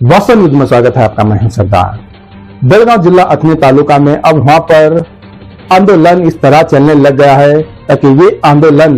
वास्तव न्यूज़ में स्वागत है आपका मैं हूँ सरदार। बेलगांव जिला अथनी तालुका में अब वहाँ पर आंदोलन इस तरह चलने लग गया है ताकि ये आंदोलन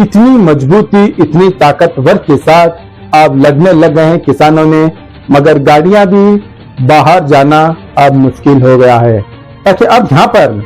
इतनी मजबूती, इतनी ताकतवर के साथ अब लड़ने लग गए हैं किसानों ने मगर गाड़ियाँ भी बाहर जाना अब मुश्किल हो गया है। ताकि अब यहाँ पर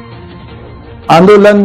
आंदोलन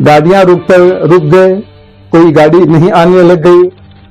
गाड़ियाँ रुक रुक गए, कोई गाड़ी नहीं आने लग गई,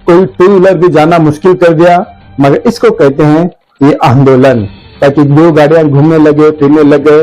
कोई टू व्हीलर भी जाना मुश्किल कर दिया मगर इसको कहते हैं ये आंदोलन। ताकि दो गाड़ियाँ घूमने लगे, फिरने लगे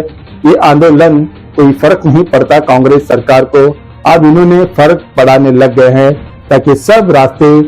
ये आंदोलन कोई फ़र्क नहीं पड़ता कांग्रेस सरकार को। अब इन्होंने फ़र्क पड़ाने लग गए हैं ताकि सब रास्ते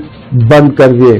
बंद कर दिए।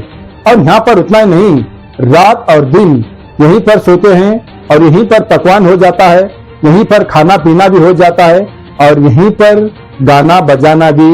और यहाँ पर उतना ही नहीं, रात और दिन यहीं पर सोते हैं और यहीं पर पकवान हो जाता है, यहीं पर खाना पीना भी हो जाता है और यहीं पर गाना बजाना भी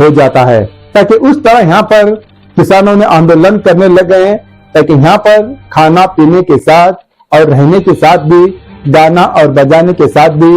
हो जाता है। ताकि उस तरह यहाँ पर किसानों ने आंदोलन करने लग गए ताकि यहाँ पर खाना पीने के साथ और रहने के साथ भी, गाना और बजाने के साथ भी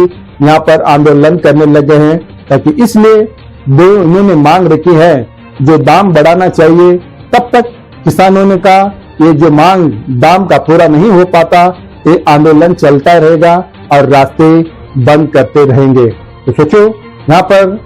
यहाँ पर आंदोलन करने लगे हैं। ताकि इसलिए दो इन्होंने मांग रखी है, जो दाम बढ़ाना चाहिए, तब तक किसानों ने कहा, ये जो मांग दाम का पूरा नहीं हो पाता, ये आंदोलन चलता रहेगा और रास्ते बंद करते रहेंगे। तो सोचो, यहाँ पर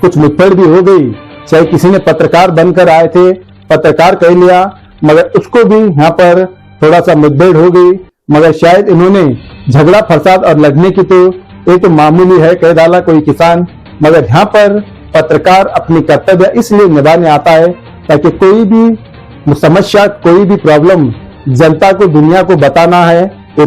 कुछ मुठभेड़ भी हो गई। चाहे किसी ने पत्रकार बनकर आए थे, पत्रकार कह लिया, मगर उसको भी यहाँ पर थोड़ा सा मुठभेड़ हो गई। मगर शायद इन्होंने झगड़ा, फसाद और लड़ने की तो एक तो मामूली है, कह डाला कोई किसान। मगर यहाँ पर पत्रकार अपनी कर्तव्य इसलिए निभाने आता है ताकि कोई भी समस्या, कोई भी प्रॉब्लम जनता को, दुनिया को बताना है, वो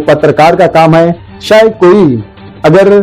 पत्रकार का काम है। शायद कोई, अगर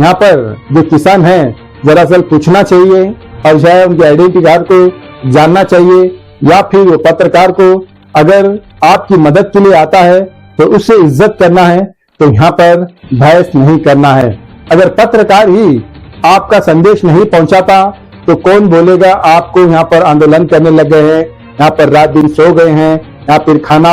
यहाँ पर जो किसान है दरअसल पूछना चाहिए। और शायद उनके आइडेंटिटी कार्ड को जानना चाहिए या फिर वो पत्रकार को अगर आपकी मदद के लिए आता है तो उससे इज़्ज़त करना है तो यहाँ पर बहस नहीं करना है। अगर पत्रकार ही आपका संदेश नहीं पहुंचाता तो कौन बोलेगा आपको यहाँ पर आंदोलन करने लग गए हैं? यहाँ पर रात दिन सो गए हैं, यहाँ पर खाना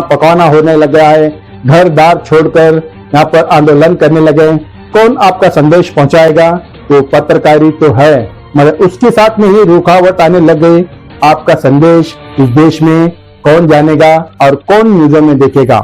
पकाना होने लग गया है, घर दार छोड़कर यहाँ पर आंदोलन करने लगे कौन आपका संदेश पहुंचाएगा? वो पत्रकारी तो है। मगर उसके साथ में ही रुकावट आने लग गई। आपका संदेश इस देश में कौन जानेगा और कौन न्यूजों में देखेगा?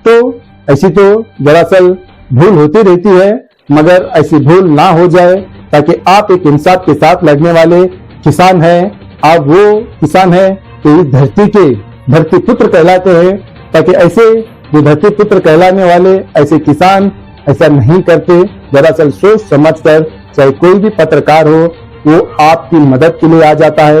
तो ऐसी तो दरअसल भूल होती रहती है, मगर ऐसी भूल ना हो जाए ताकि आप एक इंसाफ के साथ लड़ने वाले किसान हैं। आप वो किसान हैं तो इस धरती के धरती पुत्र कहलाते हैं, ताकि ऐसे जो धरती पुत्र कहलाने वाले ऐसे किसान ऐसा नहीं करते। दरअसल सोच समझ कर चाहे कोई भी पत्रकार हो वो आपकी मदद के लिए आ जाता है,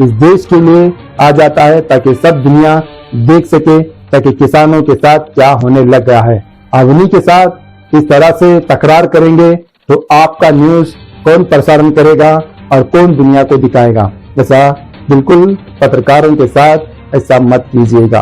इस देश के लिए आ जाता है, ताकि सब दुनिया देख सके, ताकि किसानों के साथ क्या होने लग गया है। उन्हीं के साथ इस तरह से तकरार करेंगे तो आपका न्यूज़ कौन प्रसारण करेगा और कौन दुनिया को दिखाएगा। ऐसा बिल्कुल पत्रकारों के साथ ऐसा मत कीजिएगा।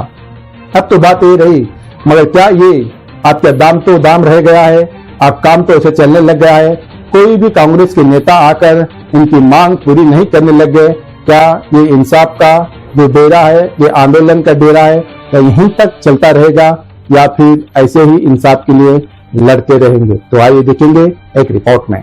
अब तो बात ये रही, मगर क्या ये आपका दाम तो दाम रह गया है, आप काम तो ऐसे चलने लग गया है। कोई भी कांग्रेस के नेता आकर इनकी मांग पूरी नहीं करने लग गए। क्या ये इंसाफ का जो डेरा है, ये आंदोलन का डेरा है, क्या यहीं तक चलता रहेगा या फिर ऐसे ही इंसाफ के लिए लड़ते रहेंगे? तो आइए देखेंगे एक रिपोर्ट में।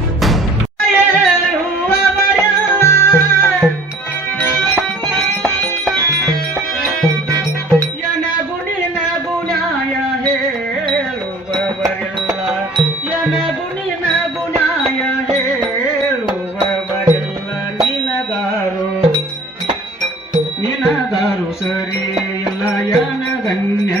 ನಿನಗಾರು ಸರಿ ಇಲ್ಲ ಎನಗಣ್ಯಗತಿಯಿಲ್ಲ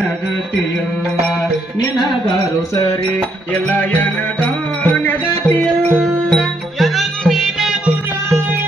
ನಿನಗಾರು ಸರಿ ಎಲ್ಲ ಎನಗಣ್ಯಗತಿಯಿಲ್ಲ ಎನಗುಣಿನ ಗುಣಾಯ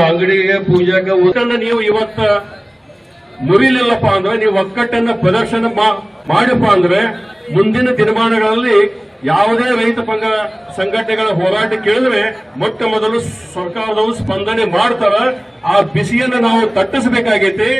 ಅಂಗಡಿಗೆ ಪೂಜೆಗೆ ಉತ್ಕಂಡ ನೀವು ಇವತ್ತ ಮುರಿಲಿಲ್ಲಪ್ಪ ಅಂದ್ರೆ ನೀವು ಒಕ್ಕಟ್ಟನ್ನ ಪ್ರದರ್ಶನ ಮಾಡಪ್ಪ ಅಂದ್ರೆ ಮುಂದಿನ ದಿನಮಾನಗಳಲ್ಲಿ ಯಾವುದೇ ರೈತ ಪಂಗ ಸಂಘಟನೆಗಳ ಹೋರಾಟ ಕೇಳಿದ್ರೆ ಮೊಟ್ಟ ಮೊದಲು ಸರ್ಕಾರದವರು ಸ್ಪಂದನೆ ಮಾಡ್ತಾರ. ಆ ಬಿಸಿಯನ್ನು ನಾವು ತಟ್ಟಿಸಬೇಕಾಗೈತಿ.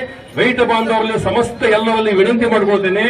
ರೈತ ಬಾಂಧವರಲ್ಲಿ ಸಮಸ್ತ ಎಲ್ಲರಲ್ಲಿ ವಿನಂತಿ ಮಾಡ್ಕೊಳ್ತೇನೆ.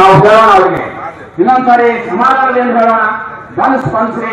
ನಾವು ಹೇಳೋಣ ಅವ್ರಿಗೆ. ಇನ್ನೊಂದ್ಸಾರಿ ಸಮಾಧಾನದಿಂದ ಹೇಳೋಣ? ಬಂದು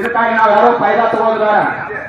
ಇದಕ್ಕಾಗಿ ನಾವು ಯಾರೋ ಫೈದಾ ತಗೋದು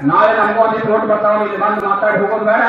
ನಾಳೆ ನಮಗೂ ನೋಟ್ ಬರ್ತಾವ, ಇಲ್ಲಿ ಬಂದು ಮಾತಾಡಿ ಹೋಗೋದು ಬೇಡ.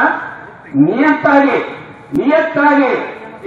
ನಿಯತ್ತಾಗಿ ನಿಯತ್ತಾಗಿ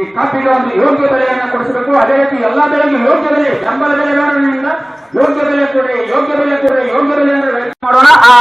ಈ ಕಬ್ಬಿಗೆ ಒಂದು ಯೋಗ್ಯ ಬೆಲೆಯನ್ನು ಕೊಡಿಸಬೇಕು. ಅದೇ ರೀತಿ ಎಲ್ಲಾ ಬೆಳೆಗೆ ಯೋಗ್ಯ ಬೆಲೆ, ಬೆಂಬಲ ಬೆಲೆ ಬೇಡದಿಂದ ಯೋಗ್ಯ ಬೆಲೆ ಕೊಡಿ ಯೋಗ್ಯ ಬೆಲೆ ಕೊಡಿ ಯೋಗ್ಯ ಬೆಲೆ ಮಾಡೋಣ. ಆ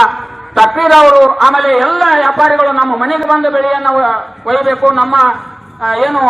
ತಪ್ಪಿದವರು ಆಮೇಲೆ ಎಲ್ಲ ವ್ಯಾಪಾರಿಗಳು ನಮ್ಮ ಮನೆಗೆ ಬಂದ ಬೆಳೆಯನ್ನು ಒಯ್ಯಬೇಕು. ನಮ್ಮ ಏನು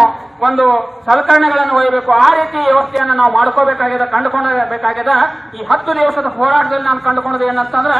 ಒಂದು ಸಲಕರಣೆಗಳನ್ನು ಒಯ್ಯಬೇಕು. ಆ ರೀತಿ ವ್ಯವಸ್ಥೆಯನ್ನು ನಾವು ಮಾಡ್ಕೋಬೇಕಾಗಿದೆ, ಕಂಡುಕೊಳ್ಳಬೇಕಾಗಿದೆ. ಈ ಹತ್ತು ದಿವಸದ ಹೋರಾಟದಲ್ಲಿ ನಾನು ಕಂಡುಕೊಂಡದ್ದು ಏನಂತಂದ್ರೆ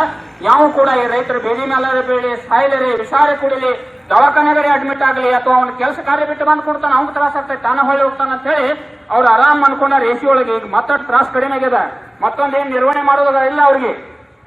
ಯಾವ ಕೂಡ ಈ ರೈತರು ಬೇದಿ ಮೇಲೆ ಬೇಡಿ ಸಾಯಿಲರಿ ವಿಷಾರೆ ಕುಡಿಲಿ ದವಾಖಾನೆಗರೆ ಅಡ್ಮಿಟ್ ಆಗಲಿ ಅಥವಾ ಅವ್ನ ಕೆಲಸ ಕಾರ್ಯ ಬಿಟ್ಟು ಬಂದು ಕೊಡ್ತಾನೆ ಅವ್ನ ತ್ರಾಸ ಆಗ್ತೈತೆ, ತಾನ ಹೊಳ್ಳಿ ಹೋಗ್ತಾನೆ ಅಂತ ಹೇಳಿ ಅವ್ರು ಆರಾಮ್ ಅನ್ಕೊಂಡಾರ ಎ ಸಿ ಒಳಗೆ. ಈಗ ಮತ್ತಷ್ಟು ತ್ರಾಸ ಕಡಿಮೆ ಆಗಿದೆ. ಮತ್ತೊಂದೇನು ನಿರ್ವಹಣೆ ಮಾಡೋದಾಗ ಇಲ್ಲ ಅವ್ರಿಗೆ.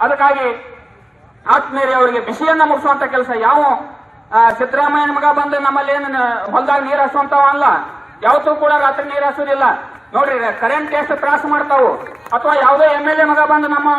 ಅದಕ್ಕಾಗಿ ಆತ್ಮೇರಿ ಅವರಿಗೆ ಬಿಸಿಯನ್ನ ಮುಗಿಸುವಂತ ಕೆಲಸ. ಯಾವ ಸಿದ್ದರಾಮಯ್ಯನ ಮಗ ಬಂದು ನಮ್ಮಲ್ಲಿ ಏನು ಹೊಲದಾಗ ನೀರು ಹಸುವಂತಾವ ಅಲ್ಲ. ಯಾವತ್ತೂ ಕೂಡ ರಾತ್ರಿ ನೀರು ಹಸುದಿಲ್ಲ ನೋಡ್ರಿ, ಕರೆಂಟ್ ಎಷ್ಟು ತ್ರಾಸ ಮಾಡ್ತಾವು. ಅಥವಾ ಯಾವುದೋ ಎಂ ಎಲ್ ಎ ಮಗ ಬಂದು ನಮ್ಮ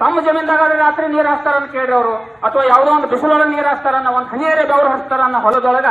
ತಮ್ಮ ಜಮೀನ್ದಾಗ ರಾತ್ರಿ ನೀರು ಹಾಸ್ತಾರ ಅಂತ ಕೇಳ್ರಿ ಅವರು ಅಥವಾ ಯಾವುದೋ ಒಂದು ಬಿಸಿಲೊಳಗೆ ನೀರು ಹಾಸ್ತಾರ ಒಂದು ಹನಿಯರೆ ಬೆವರು ಹರಿಸ್ತಾರ ಅನ್ನೋ ಹೊಲದೊಳಗ,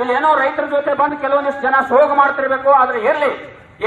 ಇಲ್ಲಿ ಏನೋ ರೈತರ ಜೊತೆ ಬಂದು ಕೆಲವೊಂದಿಷ್ಟು ಜನ ಸೋಗ ಮಾಡ್ತಿರ್ಬೇಕು, ಆದ್ರೆ ಇರ್ಲಿ,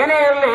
ಏನೇ ಇರಲಿ.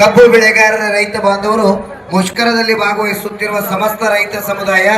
ಕಬ್ಬು ಬೆಳೆಗಾರರ ರೈತ ಬಾಂಧವರು ಮುಷ್ಕರದಲ್ಲಿ ಭಾಗವಹಿಸುತ್ತಿರುವ ಸಮಸ್ತ ರೈತ ಸಮುದಾಯ,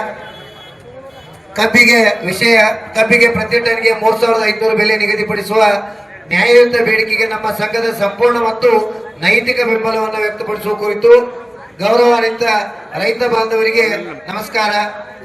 ಕಬ್ಬಿಗೆ ವಿಷಯ, ಕಬ್ಬಿಗೆ ಪ್ರತಿ ಟನ್ಗೆ ಮೂರ್ ಸಾವಿರದ ಐದುನೂರು ಬೆಲೆ ನಿಗದಿಪಡಿಸುವ ನ್ಯಾಯಯುತ ಬೇಡಿಕೆಗೆ ನಮ್ಮ ಸಂಘದ ಸಂಪೂರ್ಣ ಮತ್ತು ನೈತಿಕ ಬೆಂಬಲವನ್ನು ವ್ಯಕ್ತಪಡಿಸುವ ಕುರಿತು ಗೌರವಾನ್ವಿತ ರೈತ ಬಾಂಧವರಿಗೆ ನಮಸ್ಕಾರ.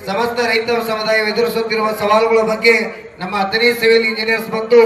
ಸಮಸ್ತ ರೈತ ಸಮುದಾಯ ಎದುರಿಸುತ್ತಿರುವ ಸವಾಲುಗಳ ಬಗ್ಗೆ ನಮ್ಮ ಹತ್ತನೇ ಸಿವಿಲ್ ಇಂಜಿನಿಯರ್ಸ್ ಮತ್ತು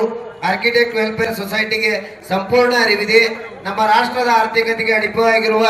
ಆರ್ಕಿಟೆಕ್ಟ್ ವೆಲ್ಫೇರ್ ಸೊಸೈಟಿಗೆ ಸಂಪೂರ್ಣ ಅರಿವಿದೆ. ನಮ್ಮ ರಾಷ್ಟ್ರದ ಆರ್ಥಿಕತೆಗೆ ಅಡಿಪವಾಗಿರುವ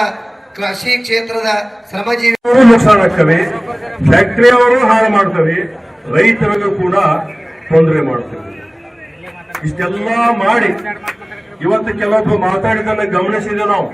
ಕೃಷಿ ಕ್ಷೇತ್ರದ ಶ್ರಮಜೀವಿ ನುಕ್ಸಾನ್ ಆಗ್ತವೆ ಫ್ಯಾಕ್ಟರಿ ಅವರು ಹಾಳು ಮಾಡ್ತವೆ ರೈತರಿಗೂ ಕೂಡ ತೊಂದರೆ ಮಾಡ್ತವೆ ಇಷ್ಟೆಲ್ಲ ಮಾಡಿ ಇವತ್ತು ಕೆಲವೊಬ್ಬರು ಮಾತಾಡಿದ್ದನ್ನು ಗಮನಿಸಿದ ನಾವು.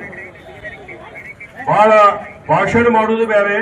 ಬಹಳ ಭಾಷಣ ಮಾಡೋದು ಬೇರೆ,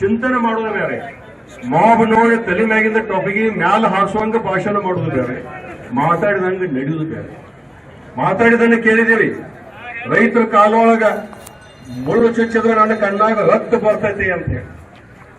ಚಿಂತನೆ ಮಾಡುವುದು ಬೇರೆ. ಮಾಬ್ ನೋಡಿ ತಲೆ ಮ್ಯಾಗಿಂದ ಟೊಪಿಗೆ ಮ್ಯಾಲ ಹಾರಿಸುವಂಗ ಭಾಷಣ ಮಾಡೋದು ಬೇರೆ. ಮಾತಾಡಿದಂಗೆ ನಡೆಯುವುದು ಬೇರೆ. ಮಾತಾಡಿದನ್ನ ಕೇಳಿದೀವಿ ರೈತರ ಕಾಲೊಳಗ ಮುಳ್ಳು ಚುಚ್ಚಿದ್ರೆ ನನ್ನ ಕಣ್ಣಾಗ ರಕ್ತ ಬರ್ತೈತಿ ಅಂತ ಹೇಳಿ.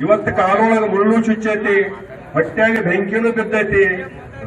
ಇವತ್ತು ಕಾಲೊಳಗ ಮುಳ್ಳು ಚುಚ್ಚೈತಿ, ಹೊಟ್ಯಾಗ ಬೆಂಕಿನೂ ಬಿದ್ದೈತಿ,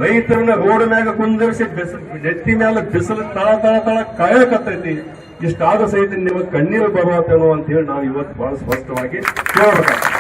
ರೈತರನ್ನ ರೋಡ್ ಮ್ಯಾಗ ಕುಂದರಿಸಿ ಬಿಸಿಲು ನೆತ್ತಿ ಮ್ಯಾಲ ಬಿಸಿಲು ತಳ ತಳ ತಳ ಕಾಯಕತ್ತೈತಿ. ಇಷ್ಟಾದ ಸಹಿತ ನಿಮಗೆ ಕಣ್ಣೀರು ಬರುವ ಅಂತ ಹೇಳಿ ನಾವು ಇವತ್ತು ಬಹಳ ಸ್ಪಷ್ಟವಾಗಿ ಕೇಳಬೇಕು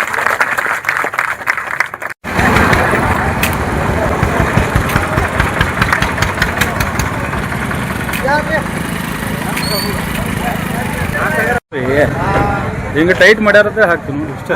ಹಿಂಗ ಟೈಟ್ ಮಾಡ್ಯಾರ ಹಾಕ್ತೀನಿ ಇಷ್ಟ.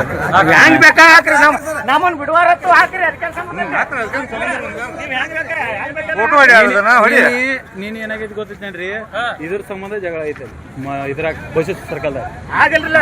ಹೆಂಗ್ ಬೇಕಾ ಹಾಕ್ರಿ ನಮ್ ನಮ್ಮನ್ ಬಿಡುವಾರತ್ತು ಹಾಕ್ರಿ ಅದಕ್ಕೆ ಫೋಟೋ ಹೊಡಿ ನೀನ್ ಏನಾಗೈತಿ ಗೊತ್ತೈತೇನ್ರಿ? ಇದ್ರ ಸಂಬಂಧ ಜಗಳ ಐತೆ ಇದ್ರ ಇದ್ರಾಗ ಬಸ್ ಸರ್ಕಲ್ ಆಗಲ್ರಿಲ್ಲ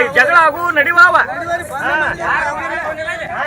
ಈ ಜಗಳ ಆಗು ನಡಿವಾವ.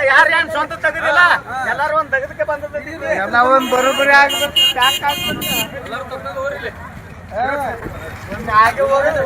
ಯಾರು ಏನ್ ಸ್ವಂತ ತೆಗದಿಲ್ಲ. ಎಲ್ಲಾರು ಒಂದ್ ತೆಗದಕ್ಕೆ ಬಂದದ್ದು. ಎಲ್ಲ ಒಂದ್ ಬರೋಬ್ಬರಿ ಆಗ್ಬೇಕು ಯಾಕ್ ಆಗ್ಬೇಕು? ಹಾ. ಒಂದ್ ಹಾಗೆ ಹೋಗೋದು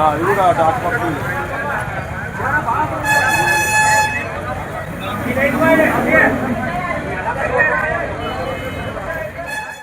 అది కూడా డాట్